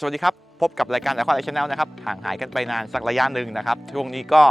สวัสดีครับ พบกับรายการ Aqua Life Channel นะครับห่างหายกันไปนานสักระยะหนึ่งนะครับ ช่วงนี้ก็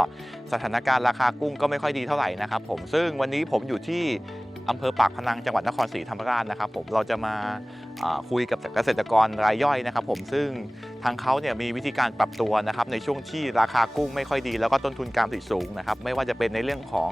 สถานการณ์ราคากุ้งก็ไม่ค่อยดีเท่าไหร่นะครับผมซึ่งวันนี้ผมอยู่ที่อำเภอปากพนังจังหวัดนครศรีธรรมราชนะครับผมเราจะมาอ่าคุยกับเกษตรกรรายย่อยนะครับผมซึ่งทางเขาเนี่ยมีวิธีการปรับตัวนะครับในช่วงที่ราคากุ้งไม่ค่อยดี แล้วก็ต้นทุนการผลิตสูงนะครับไม่ว่าจะเป็นในเรื่องของ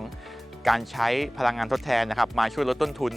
การใช้พลังงานทดแทนนะครับ มาช่วยลดต้นทุน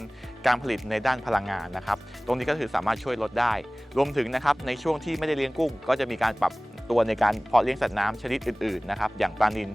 การผลิตในด้านพลังงานนะครับ ตรงนี้ก็คือสามารถช่วยลดได้ รวมถึงนะครับในช่วงที่ไม่ได้เลี้ยงกุ้ง ก็จะมีการปรับตัวในการเพาะเลี้ยงสัตว์น้ำชนิดอื่นๆนะครับอย่างปลานิล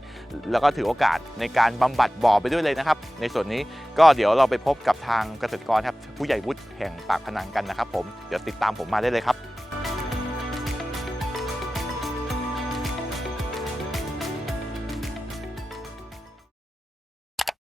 แล้วก็ถือโอกาสในการบำบัดบ่อไปด้วยเลยนะครับ ในส่วนนี้ก็เดี๋ยวเราไปพบกับทางเกษตรกรครับผู้ใหญ่วุฒิแห่งปากพนังกันนะครับ ผมเดี๋ยวติดตามผมมาได้เลยครับ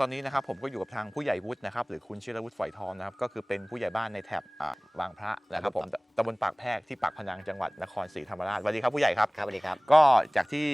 ตอนนี้นะครับผมก็อยู่กับทางผู้ใหญ่วุฒินะครับหรือคุณชิรวุฒิฝอยทองนะครับก็คือเป็นผู้ใหญ่บ้านในแถบอ่าบางพระนะครับผมตำบลปากแพรกที่ปากพนังจังหวัดนครศรีธรรมราชสวัสดีครับผู้ใหญ่ครับครับสวัสดีครับ ก็จากที่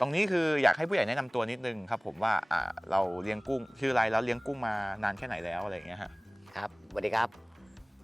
ตรงนี้คืออยากให้ผู้ใหญ่แนะนำตัวนิดนึงครับผมว่าอ่าเราเลี้ยงกุ้งชื่ออะไรแล้วเลี้ยงกุ้งมานานแค่ไหนแล้วอะไรอย่างเงี้ยฮะครับสวัสดีครับ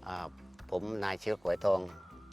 อ่าผมนายเชื้อขวยทอง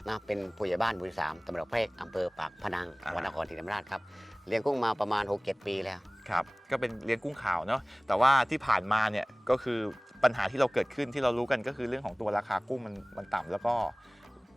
นะเป็นผู้ใหญ่บ้านหมู่ที่สามตำบลแพรกอำเภอปากพนังจังหวัดนครศรีธรรมราชครับเลี้ยงกุ้งมาประมาณ 6-7 ปีแล้ว ครับก็เป็นเลี้ยงกุ้งขาวเนาะแต่ว่าที่ผ่านมาเนี่ยก็คือปัญหาที่เราเกิดขึ้นที่เรารู้กันก็คือเรื่องของตัวราคากุ้งมันมันต่ำแล้วก็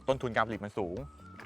ต้นทุนการผลิตมันสูง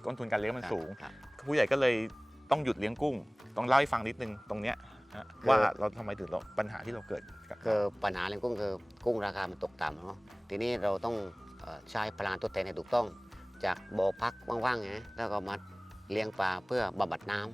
ต้นทุนการเลี้ยงมันสูง ครับ ผู้ใหญ่ก็เลยต้องหยุดเลี้ยงกุ้ง ต้องเล่าให้ฟังนิดนึงตรงเนี้ยฮะคือว่าเราทำไมถึงเราปัญหาที่เราเกิดกับคือปัญหาเลี้ยงกุ้งคือกุ้งราคามันตกต่ำเนาะทีนี้เราต้องเอ่อใช้พลังงานทดแทนให้ถูกต้อง จากบ่อพักว่างๆไงแล้วก็มาเลี้ยงปลาเพื่อบำบัดน้ำม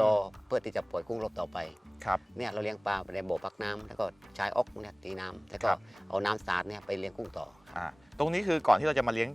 รอเพื่อที่จะปล่อยกุ้งรอบต่อไป ครับ เนี่ยเราเลี้ยงปลาในบ่อพักน้ำแล้วก็ใช้ออกเนี่ยตีน้ำแล้วก็ครับ เอาน้ำสาดเนี่ยไปเลี้ยงกุ้งต่อ อ่าตรงนี้คือก่อนที่เราจะมาเลี้ยง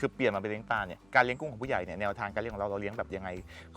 คือเปลี่ยนมาเป็นเลี้ยงปลาเนี่ยการเลี้ยงกุ้งของผู้ใหญ่เนี่ยแนวทางการเลี้ยงของเราเราเลี้ยงแบบยังไง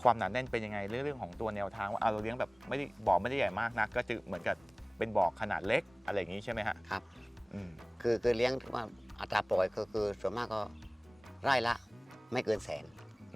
ความหนาแน่นเป็นยังไงเรื่องของตัวแนวทางว่าอะเราเลี้ยงแบบไม่ได้บ่อไม่ได้ใหญ่มากนักก็จะเหมือนกับเป็นบ่อขนาดเล็กอะไรอย่างนี้ใช่ไหมฮะครับ อืมคือคือเลี้ยงว่าอัตราปล่อยก็คือส่วนมากก็ไร่ละไม่เกินแสน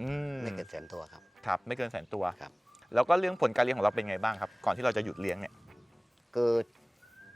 อืมไม่เกินแสนตัวครับ ครับไม่เกินแสนตัวครับ แล้วก็เรื่องผลการเลี้ยงของเราเป็นไงบ้างครับ ก่อนที่เราจะหยุดเลี้ยงเนี่ยคือ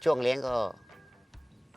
ช่วงเลี้ยงก็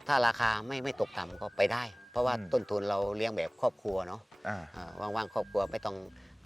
ถ้าราคาไม่ไม่ตกต่ำก็ไปได้ เพราะว่าต้นทุนเราเลี้ยงแบบครอบครัวเนาะอ่าอ่าว่างๆครอบครัวไม่ต้อง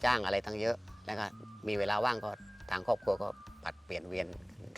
จ้างอะไรทั้งเยอะ แล้วก็มีเวลาว่างก็ทางครอบครัวก็ปัดเปลี่ยนเวียน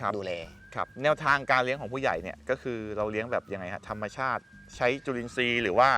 ครับดูแล ครับ แนวทางการเลี้ยงของผู้ใหญ่เนี่ยก็คือเราเลี้ยงแบบยังไงฮะธรรมชาติใช้จุลินทรีย์ หรือว่า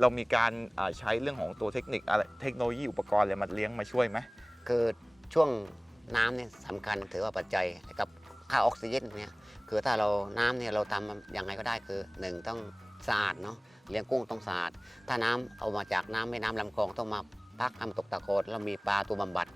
เรามีการอ่าใช้เรื่องของตัวเทคนิคอะไรเทคโนโลยีอุปกรณ์อะไรมาเลี้ยงมาช่วยไหม คือช่วง น้ำเนี่ยสำคัญถือว่าปัจจัยกับค่าออกซิเจนเนี่ยคือถ้าเราน้ำเนี่ยเราทำยังไงก็ได้คือหนึ่งต้องสะอาดเนาะเลี้ยงกุ้งต้องสะอาด ถ้าน้ำเอามาจากน้ำแม่น้ำลำคลองต้องมาพักทำตกตะโกนแล้วมีปลาตัวบำบัด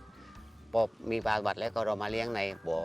พอมีปลาบำบัดแล้วก็เรามาเลี้ยงในบ่อ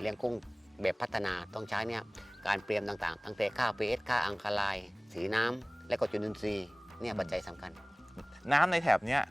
เลี้ยงกุ้งแบบพัฒนาต้องใช้เนี่ยการเตรียมต่างๆ ตั้งแต่ค่า pH ค่าอังคาไลน์สีน้ำและก็จุลินทรีย์เนี่ยปัจจัยสำคัญ น้ำในแถบเนี้ย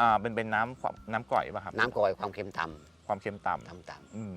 อ่าเป็นเป็นน้ำความน้ำก่อยป่ะครับ น้ำกร่อยความเค็มต่ความเค็มต่ำำต่ำต่อืม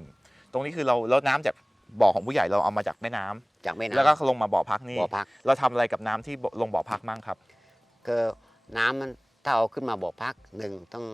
ตรงนี้คือเราแล้วน้ำจากบ่อของผู้ใหญ่เราเอามาจากแม่น้ำำจากแม่น้ำแล้วก็ลงมาบ่อพักนี่บ่อพักเราทำอะไรกับน้ำที่ลงบ่อพักมั่งครับ คือน้ำมันถ้าเอาขึ้นมาบ่อพักหนึ่งต้อง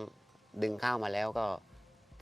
ดึงเข้ามาแล้วก็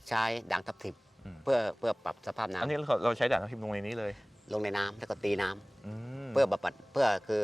ใช้ด่างทับทิมอืม เพื่อเพื่อปรับสภาพน้ำอันนี้เราเราใช้ด่างทับทิมลงในนี้เลยลงในน้ำแล้วก็ตีน้ำอืมเพื่อบำบัดเพื่อคือ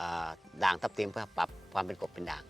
อ่าด่างทับทิมเพื่อปรับความเป็นกรดเป็นด่าง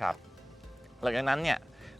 ครับ หลังจากนั้นเนี่ย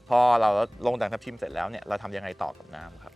พอเราลงด่างทับทิมเสร็จแล้วเนี่ยเราทำยังไงต่อกับน้ำครับ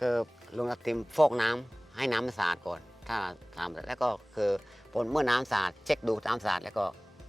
คือลงทับทิมฟอกน้ำให้น้ำมันสะอาดก่อน ถ้าทำเสร็จแล้วก็คือผลเมื่อน้ำสะอาดเช็คดูน้ำสะอาดแล้วก็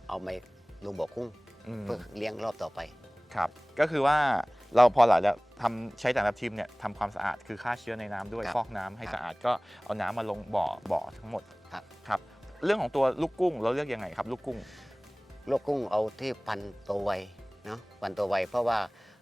เอาไปลงบ่อกุ้งอืมเพื่อเลี้ยงรอบต่อไป ครับก็คือว่าเราพอหลังจากทำใช้ด่างทับทิมเนี่ยทำความสะอาดคือฆ่าเชื้อในน้ำด้วยครับฟอกน้ำให้ครับสะอาดก็เอาน้ำมาลงบ่อบ่อทั้งหมดครับ ครับเรื่องของตัวลูกกุ้งเราเลือกยังไงครับลูกกุ้ง ลูกกุ้งเอาที่พันโตวไว เนาะพันโตวไวเพราะว่า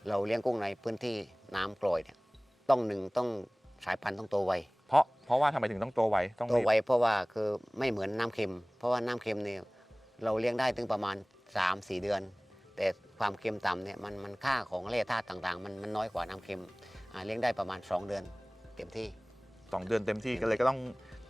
เราเลี้ยงกุ้งในพื้นที่น้ำกร่อยเนี่ยต้องหนึ่งต้องสายพันธุ์ต้องโตวไวเพราะเพราะว่าทำไมถึงต้องโตไวต้องตัวรีบไวเพราะว่าคือไม่เหมือนน้ำเค็ม เพราะว่าน้ำเค็มเนี่ยเราเลี้ยงได้ถึงประมาณ 3-4 เดือน แต่ความเค็มต่ำเนี่ยมันมันค่าของแร่ธาตุต่างๆ มันมันน้อยกว่าน้ำเค็มอ่าเลี้ยงได้ประมาณ 2 เดือนเต็มที่สองเดือนเต็มที่ก็เลยก็ต้อง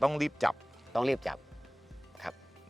ต้องรีบจับต้องรีบจับ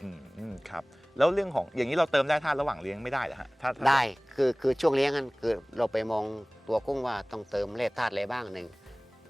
อืมอืมครับ แล้วเรื่องของอย่างนี้เราเติมแร่ธาตุระหว่างเลี้ยงไม่ได้เหรอฮะถ้าถ้าได้คือคือช่วงเลี้ยงนั้นคือเราไปมองตัวกุ้งว่าต้องเติมแร่ธาตุอะไรบ้างหนึ่ง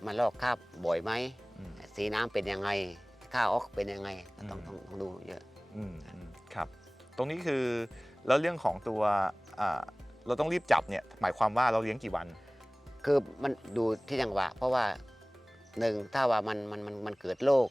มันลอกคราบบ่อยไหมอืม สีน้ำเป็นยังไงค่าออกเป็นยังไงต้องอืม ต้องต้องดูเยอะ อืมอืมครับ ตรงนี้คือแล้วเรื่องของตัวอ่าเราต้องรีบจับเนี่ยหมายความว่าเราเลี้ยงกี่วัน คือมันดูที่จังหวะ เพราะว่าหนึ่งถ้าว่ามันมันมันมันเกิดโรค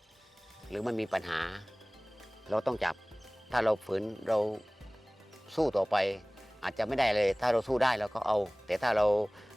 หรือมันมีปัญหา เราต้องจับ ถ้าเราฝืนเราสู้ต่อไป อาจจะไม่ได้เลย ถ้าเราสู้ได้เราก็เอา แต่ถ้าเรา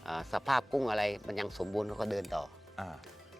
อ่าสภาพกุ้งอะไรมันยังสมบูรณ์เราก็เดินต่ออ่า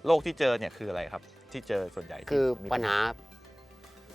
โรคที่เจอเนี่ยคืออะไรครับ ที่เจอส่วนใหญ่ที่คือมีปัญหา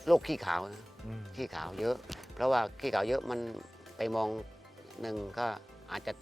โรคขี้ขาวนะอืมขี้ขาวเยอะ เพราะว่าขี้ขาวเยอะมันไปมองหนึ่งก็อาจจะ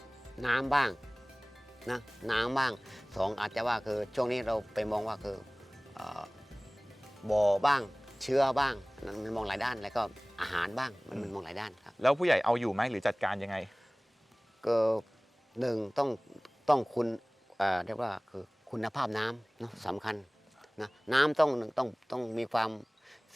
น้ำบ้างนะน้ำบ้างสองอาจจะว่าคือช่วงนี้เราไปมองว่าคือเอ่อบ่อบ้างเชื้อบ้าง มันมันมองหลายด้านแล้วก็อาหารบ้างมันมันมองหลายด้านครับ แล้วผู้ใหญ่เอาอยู่ไหมหรือจัดการยังไง ก็หนึ่งต้องต้องคุณเอ่อเรียกว่าคือคุณภาพน้ำเนาะสำคัญนะน้ำต้องต้องต้องมีความ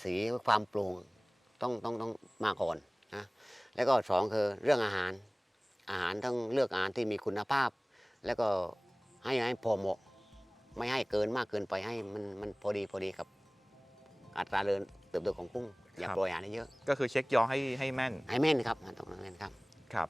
สีความโปร่งต้องต้องต้องมาก่อนนะแล้วก็สองคือเรื่องอาหาร อาหารต้องเลือกอาหารที่มีคุณภาพ แล้วก็ให้ให้พอเหมาะ ไม่ให้เกินมากเกินไปให้มันมันพอดีพอดีกับอัตราเดินเติบโตของกุ้งอย่าครับโปรยอาหารให้เยอะก็คือเช็คยอให้ให้แม่นให้แม่นครับต้องแม่นครับครับ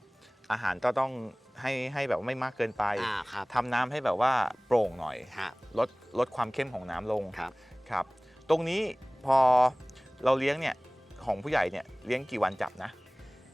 อาหารก็ต้องให้ให้แบบไม่มากเกินไปอ่าครับทำน้ำให้แบบว่าโปร่งหน่อยครับ ลดลดความเข้มของน้ำลงครับ ครับ ตรงนี้พอเราเลี้ยงเนี่ยของผู้ใหญ่เนี่ยเลี้ยงกี่วันจับนะ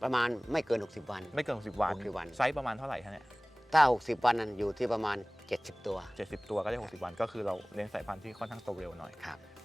ประมาณไม่เกิน 60 วัน ไม่เกิน60วัน60วัน ไซส์ประมาณเท่าไหร่คะเนี่ยถ้า 60 วันนั้นอยู่ที่ประมาณ 70 ตัว 70 ตัวก็ได้ 60 วันก็คือเราเลี้ยงสายพันธุ์ที่ค่อนข้างโตเร็วหน่อยครับอืม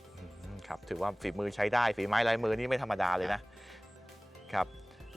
ครับถือว่าฝีมือใช้ได้ฝีไม้ลายมือนี่ไม่ธรรมดาเลยนะครับ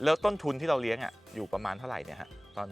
แล้วต้นทุนที่เราเลี้ยงอะอยู่ประมาณเท่าไหร่เนี่ยฮะตอน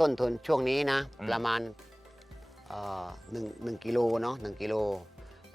ต้นทุนช่วงนี้นะ อืม ประมาณเอ่อหนึ่งหนึ่งกิโลเนาะหนึ่งกิโล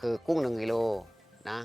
คือกุ้งหนึ่งกิโลนะ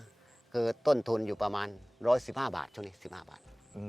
คือต้นทุนอยู่ประมาณ 115 บาทช่วงนี้ 15 บาท อื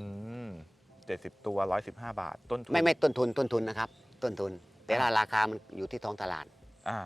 ม70ตัว115บาท ต้นทุนไม่ไม่ต้นทุนต้นทุนนะครับ ต้นทุน แต่ละราคามันอยู่ที่ท้องตลาด อ่า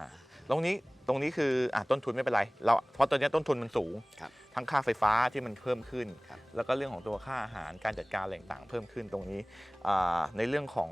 ตรงนี้ ตรงนี้คืออะต้นทุนไม่เป็นไรเราเพราะตอนนี้ต้นทุนมันสูง ครับทั้งค่าไฟฟ้าที่มันเพิ่มขึ้น ครับ แล้วก็เรื่องของตัวค่าอาหารการจัดการอะไรต่างๆเพิ่มขึ้นตรงนี้อ่าในเรื่องของ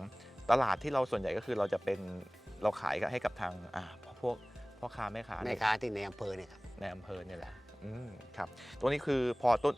ตลาดที่เราส่วนใหญ่ก็คือเราจะเป็นเราขายให้กับทางอ่าพวกพ่อค้าแม่ค้าแม่ค้าที่ในอำเภอเนี่ยครับ ในอำเภอเนี่ยแหละอืมครับตรงนี้คือพอต้น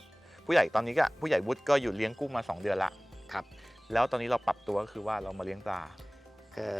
ผู้ใหญ่ตอนนี้ก็ผู้ใหญ่วุฒิก็อยู่เลี้ยงกุ้งมา2เดือนละครับ แล้วตอนนี้เราปรับตัวก็คือว่าเรามาเลี้ยงปลา คือ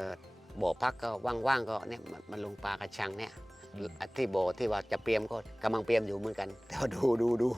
บ่อพักก็ว่างๆก็เนี่ยมันมันลงปลากระชังเนี่ยอืมที่บ่อที่ว่าจะเตรียมก็กำลังเตรียมอยู่เหมือนกัน แต่ว่าดูดูดู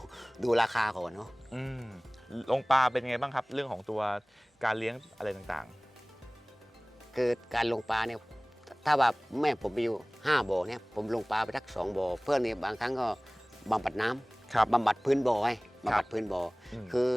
ดูราคาก่อนเนาะอืมลงปลาเป็นไงบ้างครับ เรื่องของตัวการเลี้ยงอะไรต่างคือการลงปลาเนี่ยถ้าว่าแม่ผมมีอยู่ห้าบ่อเนี่ยผมลงปลาไปทักสองบ่อเพื่อนนี่บางครั้งก็บำบัดน้ำๆครับบำบัดพื้นบ่อไว้ครับบำบัดพื้นบ่ออมคือ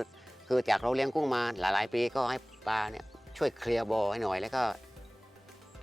คือจากเราเลี้ยงกุ้งมาหลาย ๆ ปีก็ให้ปลาเนี่ยช่วยเคลียร์บ่อให้หน่อยแล้วก็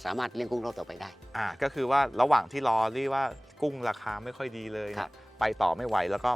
สามารถเลี้ยงกุ้งเราต่อไปได้ อ่าก็คือว่าระหว่างที่รอที่ว่ากุ้งราคาไม่ค่อยดีเลยครับไปต่อไม่ไหวแล้วก็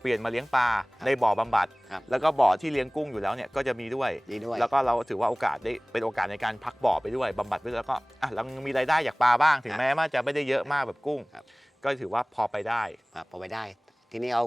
เปลี่ยนมาเลี้ยงปลาในบ่อบำบัด ครับ แล้วก็บ่อที่เลี้ยงกุ้งอยู่แล้วเนี่ยก็จะมีด้วย ดีด้วย แล้วก็เราถือว่าโอกาสได้เป็นโอกาสในการพักบ่อไปด้วยบำบัดไปด้วยแล้วก็อะเรายังมีรายได้จากปลาบ้าง ถึงครับแม้ว่าจะไม่ได้เยอะมากแบบกุ้ง ครับ ก็ถือว่าพอไปได้ครับพอไปได้ ทีนี้เอา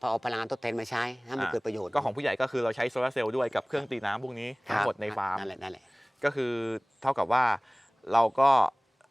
พอเอาพลังงานทดแทนมาใช้ให้มันอ่า เกิดประโยชน์ก็ของผู้ใหญ่ก็คือเราใช้โซลาร์เซลล์ด้วยกับเครื่องตีน้ำพวกนี้ครับทั้งหมดในฟาร์ม นั่นแหละนั่นแหละ ก็คือเท่ากับว่า เราก็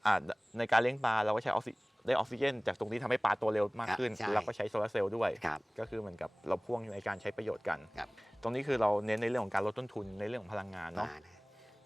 อ่าในการเลี้ยงปลาเราก็ใช้ออกซิได้ออกซิเจนจากตรงนี้ทำให้ปลาตัวเร็วมากครับขึ้นใช่ เราก็ใช้โซลาร์เซลล์ด้วย ครับก็คือเหมือนกับเราพ่วงในการใช้ประโยชน์กัน ครับตรงนี้คือเราเน้นในเรื่องของการลดต้นทุนในเรื่องของพลังงานปลาเนาะนะ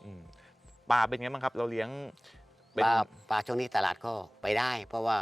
อืมปลาเป็นไงบ้างครับ เราเลี้ยงปเป็นลาปลาช่วงนี้ตลาดก็ไปได้ เพราะว่า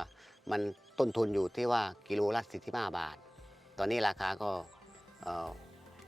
มันต้นทุนอยู่ที่ว่ากิโลละ45บาท ตอนนี้ราคาก็เอ่อ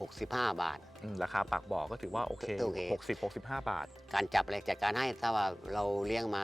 65 บาท อืมราคาปากบ่อก็ถือว่าโอเคโอเค หกสิบหกสิบห้าบาท การจับอะไรจัดการให้ถ้าว่าเราเลี้ยงมา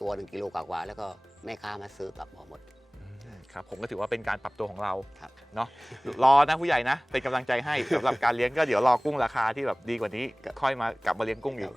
ตัวหนึ่งกิโลกว่าๆแล้วก็แม่ค้ามาซื้อกลับหมด ครับผมก็ถือว่าเป็นการปรับตัวของเราครับ เนาะรอนะผู้ใหญ่นะ เป็นกำลังใจให้ สำหรับการเลี้ยงก็เดี๋ยวรอกุ้งราคาที่แบบดีกว่านี้ ค่อยมากลับมาเลี้ยงกุ้งอีกท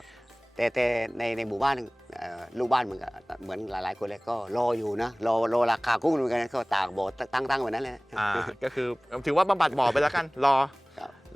แต่แต่ในในหมู่บ้านเอ่อลูกบ้านเหมือนกับเหมือนหลาย ๆ คนเลยก็รออยู่นะรอรอราคากุ้งเหมือนกันก็ตากบ่อตั้งตั้งๆไว้นั่นแหละอ่าก็คือถือว่าบำบัดบ่อไปแล้วกัน รอครับ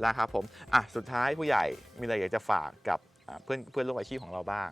นะครับผมอะสุดท้ายผู้ใหญ่มีอะไรอยากจะฝากกับอ่าเพื่อนเพื่อนร่วมอาชีพของเราบ้าง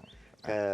คือ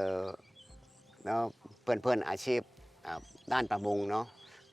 เนาะเพื่อนเพื่อนอาชีพอ่าด้านประมงเนาะ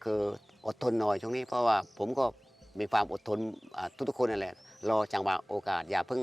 คืออดทนหน่อยช่วงนี้เพราะว่าผมก็มีความอดทนอ่าทุกๆคนนั่นแหละรอจังหวะโอกาสอย่าเพิ่ง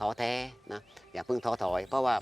ท้อแท้นะอย่าเพิ่งท้อถอย เพราะว่า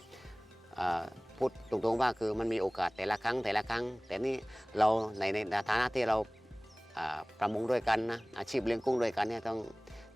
อ่าพูดตรงๆว่าคือมันมีโอกาสแต่ละครั้งแต่ละครั้ง แต่นี่เราในในฐานะที่เราอ่าประมงด้วยกันนะอาชีพเลี้ยงกุ้งด้วยกันเนี่ยต้อง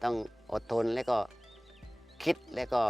ต้องอดทนแล้วก็คิดแล้วก็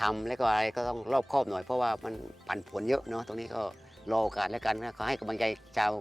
ทำแล้วก็อะไรก็ต้องรอบคอบหน่อยเพราะว่ามันปั่นผวนเยอะเนาะตรงนี้ก็รอโอกาสแล้วกันนะขอให้กำลังใจชาว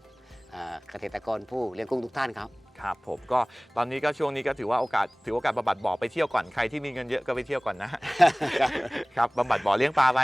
เกษตรกรผู้เลี้ยงกุ้งทุกท่านครับ ครับผมก็ตอนนี้ก็ช่วงนี้ก็ถือว่าโอกาสถือโอกาสบำบัดบ่อไปเที่ยวก่อนใครที่มีเงินเยอะก็ไปเที่ยวก่อนนะ ครับบำบัดบ่อเลี้ยงปลาไป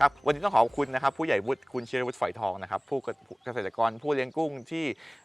ครับวันนี้ต้องขอบคุณนะครับ ผู้ใหญ่วุฒิคุณเชยวุฒิฝอยทองนะครับผู้เกษตรกรผู้เลี้ยงกุ้งที่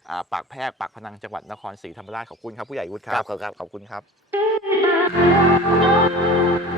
อ่าปากแพรกปากพนังจังหวัดนครศรีธรรมราชขอบคุณครับผู้ใหญ่วุฒิคครัรับบครับขอบคุณครั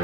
บ